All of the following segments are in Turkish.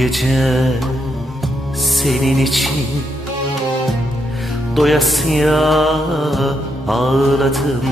Gece senin için Doyasıya ağladım.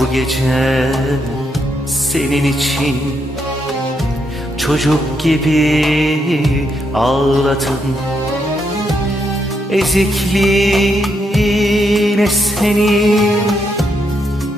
Bu gece senin için Çocuk gibi ağladım. Ezikliğine senin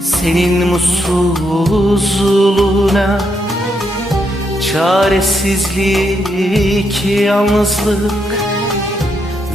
Senin mutsuzluğuna Çaresizlik, yalnızlık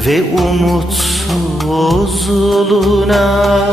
ve umutsuzluğuna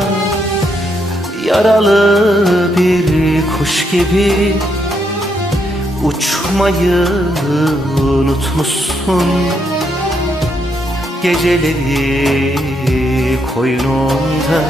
Yaralı bir kuş gibi uçmayı unutmuşsun. Geceleri koynunda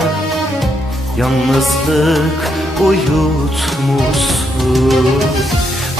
yalnızlık uyutmuşsun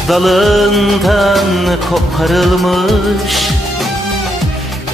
Dalından koparılmış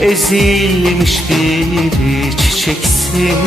Ezilmiş bir çiçeksin.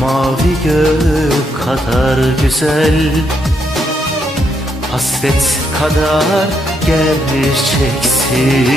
Mavi gök kadar güzel Hasret kadar gerçeksin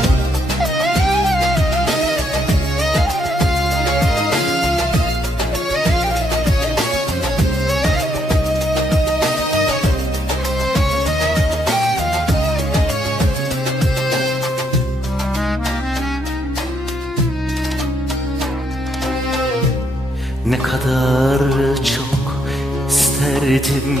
kadar çok isterdim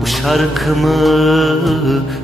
Bu şarkımı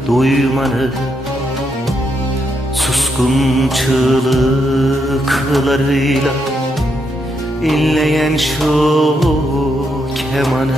duymanı. Suskun çığlıklarıyla inleyen şu kemanı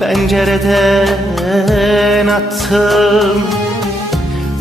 Pencereden attım.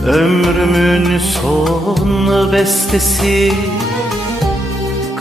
Ömrümün son bestesi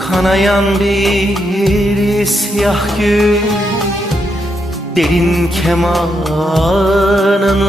Kanayan bir siyah gül. Derin kemanın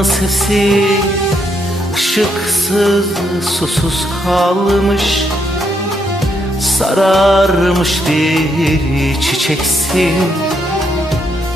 sesi ışıksız susuz kalmış. Sararmış bir çiçeksin.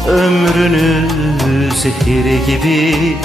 Ömrünü zehir gibi.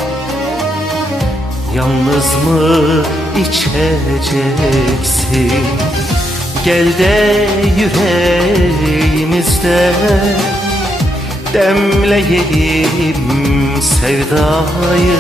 Yalnız mı içeceksin Gel de yüreğimizde Demleyelim sevdayı.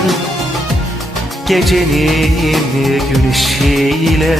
Gecenin güneşiyle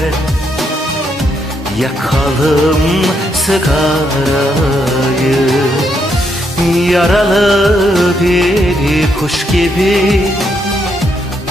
Yakalım sigarayı. Yaralı bir kuş gibi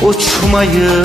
Uçmayı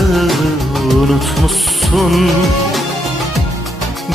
unutmuşsun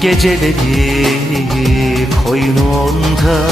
Geceleri koynunda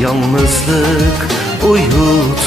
Yalnızlık uyutmuşsun.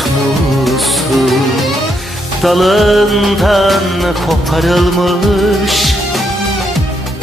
Dalından koparılmış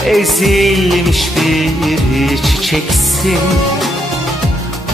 Ezilmiş bir çiçeksin.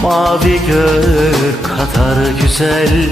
Mavi gök kadar güzel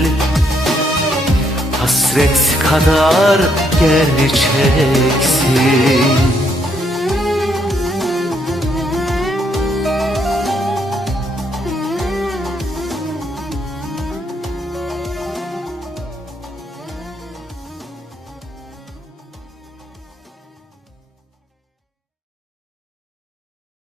Hasret kadar gerçeksin